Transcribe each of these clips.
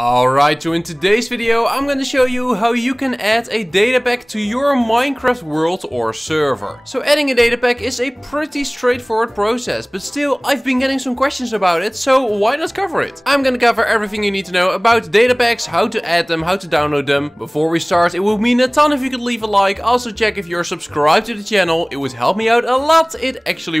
Alright, so in today's video I'm gonna show you how you can add a data pack to your Minecraft world or server. So adding a data pack is a pretty straightforward process, but still I've been getting some questions about it, so why not cover it? I'm gonna cover everything you need to know about data packs, how to add them, how to download them. Before we start, it would mean a ton if you could leave a like, also check if you're subscribed to the channel, it would help me out a lot, it actually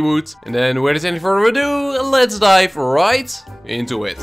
would. And then without any further ado, let's dive right into it.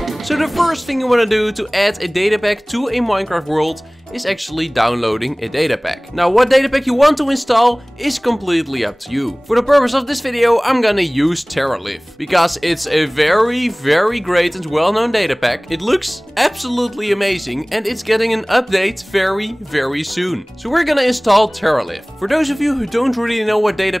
So the first thing you want to do to add a data pack to a Minecraft world is actually downloading a data pack. Now what data pack you want to install is completely up to you. For the purpose of this video I'm gonna use Terralith because it's a very very great and well-known data pack. It looks absolutely amazing and it's getting an update very very soon. So we're gonna install Terralith. For those of you who don't really know what data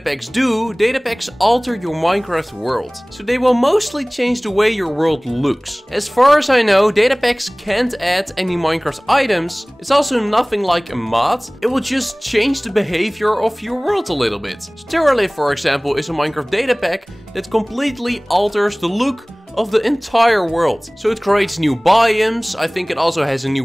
packs do, data packs alter your Minecraft world. So they will mostly change the way your world looks. As far as I know, data packs can't add any Minecraft items. It's also nothing like a mod, it will just change the behavior of your world a little bit. So Terralith for example is a Minecraft data pack that completely alters the look of the entire world. So it creates new biomes, I think it also has a new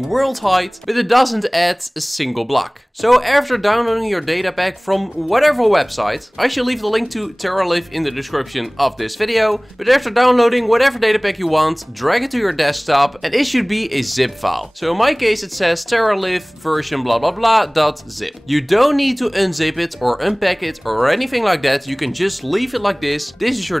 world height, but it doesn't add a single block. So after downloading your data pack from whatever website, I shall leave the link to Terralith in the description of this video, but after downloading whatever data pack you want, drag it to your desktop and it should be a zip file. So in my case it says Terralith version blah blah blah dot zip. You don't need to unzip it or unpack it or anything like that, you can just leave it like this. This is your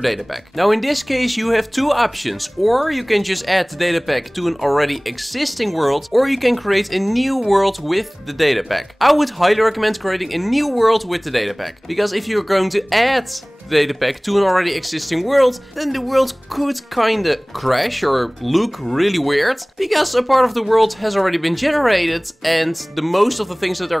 data pack. Now in this case you have two options. Or you can just add the data pack to an already existing world, or you can create a new world with the data pack. I would highly recommend creating a new world with the data pack, because if you're going to add the data pack to an already existing world, then the world could kinda crash or look really weird, because a part of the world has already been generated and the most of the things that are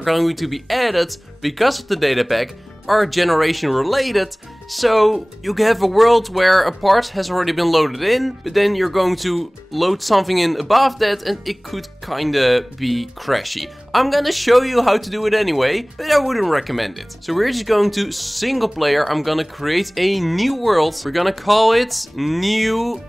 going to be added because of the data pack are generation related so you can have a world where a part has already been loaded in, but then you're going to load something in above that and it could kinda be crashy. I'm gonna show you how to do it anyway, but I wouldn't recommend it. So we're just going to single player. I'm gonna create a new world. We're gonna call it New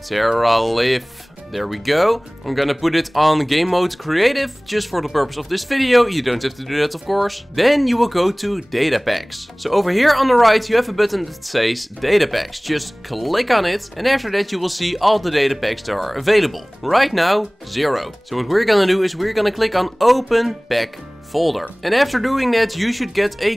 Terralith. There we go. I'm gonna put it on game mode creative just for the purpose of this video. You don't have to do that of course. Then you will go to data packs. So over here on the right you have a button that says data packs. Just click on it and after that you will see all the data packs that are available. Right now zero. So what we're gonna do is we're gonna click on open pack folder. And after doing that, you should get a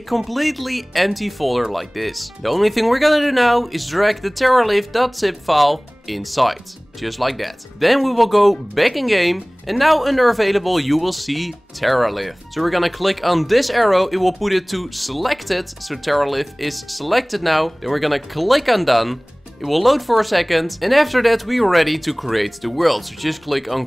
completely empty folder like this. The only thing we're gonna do now is drag the terralith.zip file inside, just like that. Then we will go back in game and now under available you will see Terralith. So we're gonna click on this arrow, it will put it to selected, so Terralith is selected now. Then we're gonna click on done it will load for a second and after that we are ready to create the world. So just click on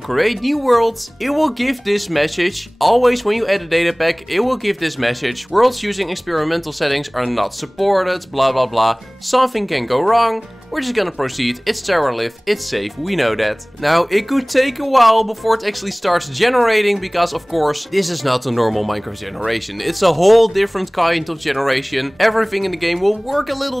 create new world. It will give this message. Always when you add a data pack, it will give this message. Worlds using experimental settings are not supported, blah blah blah. Something can go wrong. We're just gonna proceed. It's Terralith, it's safe, we know that. Now, it could take a while before it actually starts generating because, of course, this is not a normal Minecraft generation. It's a whole different kind of generation. Everything in the game will work a little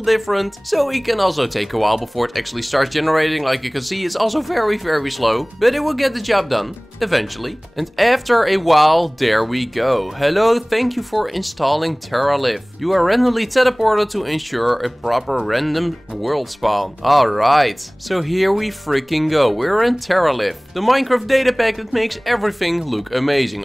different, so it can also take a while before it actually starts generating. Like you can see, it's also very, very slow, but it will get the job done eventually. And after a while, there we go. Hello, thank you for installing Terralith. You are randomly teleported to ensure a proper random world spawn. Alright, so here we freaking go. We're in Terralith, the Minecraft data pack that makes everything look amazing.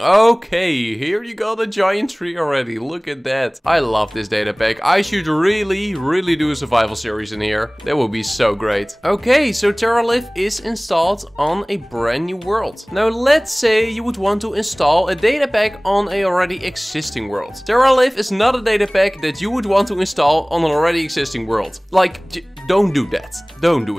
Okay, here you got a giant tree already. Look at that. I love this data pack. I should really, really do a survival series in here. That would be so great. Okay, so Terralith is installed on a brand new world. Now let's say you would want to install a data pack on a already existing world. Terralith is not a data pack that you would want to install on an already existing world. Like, don't do that. Don't do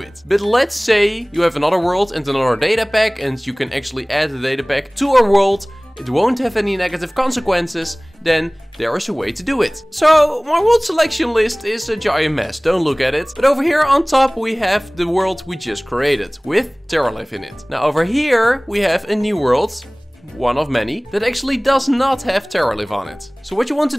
it. But let's say you have another world and another data pack and you can actually add the data pack to a world it won't have any negative consequences, then there is a way to do it. So my world selection list is a giant mess, don't look at it. But over here on top we have the world we just created with Terralith in it. Now over here we have a new world one of many, that actually does not have Terralith on it. So what you want to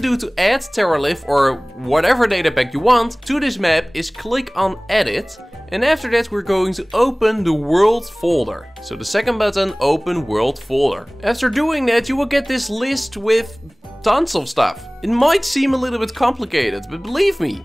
do to add Terralith or whatever data pack you want to this map is click on edit and after that we're going to open the world folder. So the second button, open world folder. After doing that you will get this list with tons of stuff. It might seem a little bit complicated, but believe me,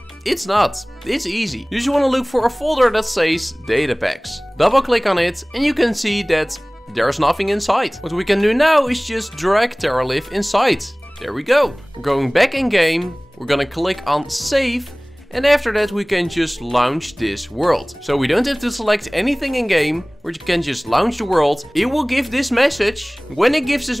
it's not. It's easy. You just want to look for a folder that says data packs. Double click on it and you can see that there's nothing inside. What we can do now is just drag Terralith inside. There we go. Going back in game. We're gonna click on save and after that we can just launch this world. So we don't have to select anything in game, we can just launch the world. It will give this message. When it gives this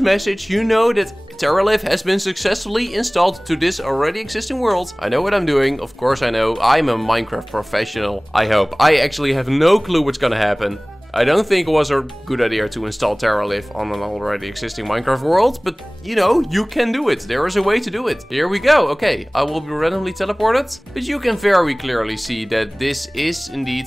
message, you know that Terralith has been successfully installed to this already existing world. I know what I'm doing, of course I know. I'm a Minecraft professional, I hope. I actually have no clue what's gonna happen. I don't think it was a good idea to install Terralith on an already existing Minecraft world, but you know, you can do it. There is a way to do it. Here we go. Okay, I will be randomly teleported, but you can very clearly see that this is indeed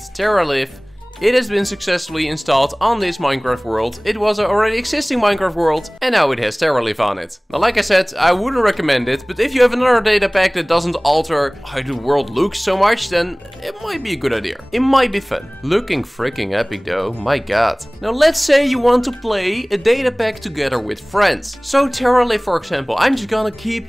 Terralith it has been successfully installed on this Minecraft world. It was an already existing Minecraft world and now it has Terralith on it. Now like I said, I wouldn't recommend it, but if you have another data pack that doesn't alter how the world looks so much, then it might be a good idea. It might be fun. Looking freaking epic though, my god. Now let's say you want to play a data pack together with friends. So Terralith for example, I'm just gonna keep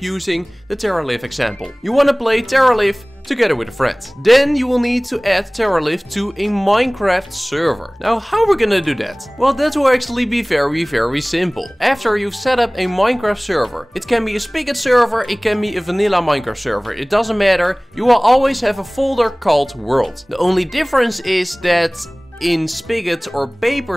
using the Terralith example. You wanna play Terralith together with a friend. Then you will need to add Terralith to a Minecraft server. Now how are we're gonna do that? Well that will actually be very very simple. After you've set up a Minecraft server, it can be a Spigot server, it can be a vanilla Minecraft server, it doesn't matter. You will always have a folder called world. The only difference is that in Spigot or paper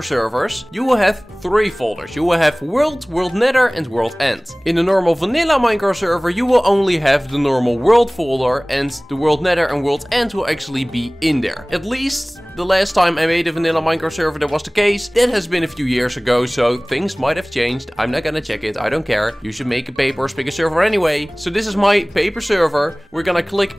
servers, you will have three folders. You will have World, World Nether and World End. In the normal vanilla Minecraft server, you will only have the normal World folder and the World Nether and World End will actually be in there. At least the last time I made a vanilla Minecraft server that was the case, that has been a few years ago, so things might have changed. I'm not gonna check it, I don't care. You should make a paper or server anyway. So this is my paper server. We're gonna click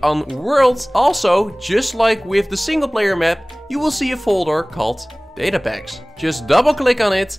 on worlds. Also, just like with the single player map, you will see a folder called data packs. Just double click on it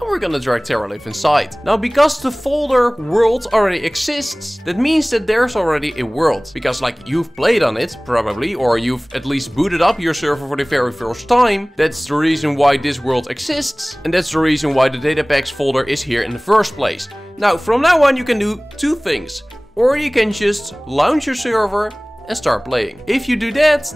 and we're gonna drag Terralith inside. Now because the folder world already exists, that means that there's already a world. Because like you've played on it, probably, or you've at least booted up your server for the very first time. That's the reason why this world exists. And that's the reason why the datapacks folder is here in the first place. Now from now on you can do two things. Or you can just launch your server and start playing. If you do that,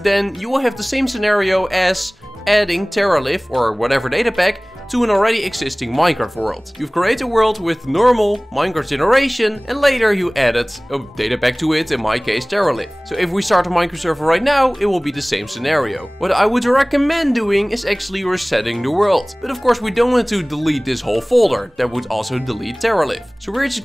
then you will have the same scenario as adding Terralith or whatever data pack to an already existing Minecraft world. You've created a world with normal Minecraft generation and later you added a data pack to it, in my case Terralith. So if we start a Minecraft server right now, it will be the same scenario. What I would recommend doing is actually resetting the world. But of course we don't want to delete this whole folder, that would also delete Terralith. So we're just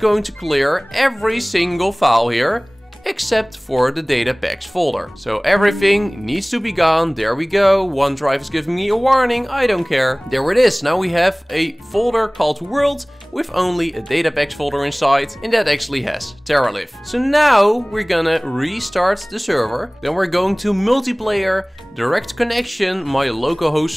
going to clear every single file here except for the data packs folder. So everything needs to be gone. There we go. OneDrive is giving me a warning. I don't care. There it is. Now we have a folder called world with only a data packs folder inside and that actually has Terralith. So now we're gonna restart the server. Then we're going to multiplayer, direct connection, my local host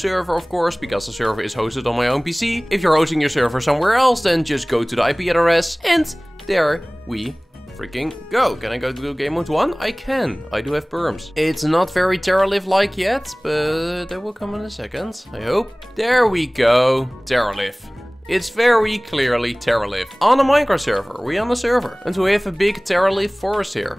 server of course, because the server is hosted on my own PC. If you're hosting your server somewhere else, then just go to the IP address and there we freaking go. Can I go to game mode 1? I can. I do have perms. It's not very Terralith-like yet, but that will come in a second, I hope. There we go. Terralith. It's very clearly Terralith. On a Minecraft server, we on a server. And we have a big Terralith forest here.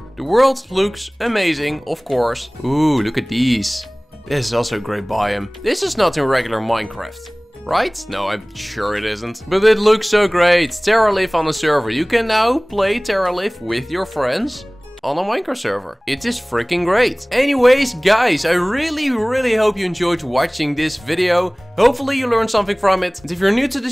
The world looks amazing, of course. Ooh, look at these. This is also a great biome. This is not in regular Minecraft right? No, I'm sure it isn't. But it looks so great. Terralith on the server. You can now play Terralith with your friends on a Minecraft server. It is freaking great. Anyways, guys, I really, really hope you enjoyed watching this video. Hopefully you learned something from it. And if you're new to the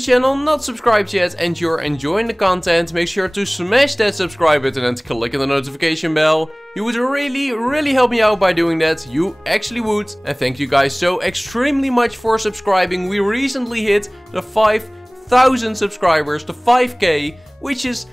channel, not subscribed yet, and you're enjoying the content, make sure to smash that subscribe button and click on the notification bell. You would really, really help me out by doing that. You actually would. And thank you guys so extremely much for subscribing. We recently hit the 5,000 subscribers, the 5k, which is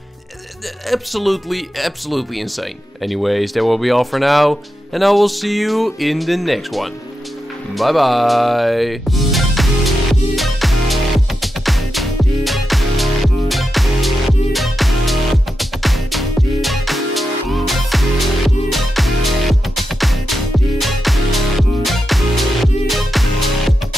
absolutely, absolutely insane. Anyways, that will be all for now. And I will see you in the next one. Bye bye.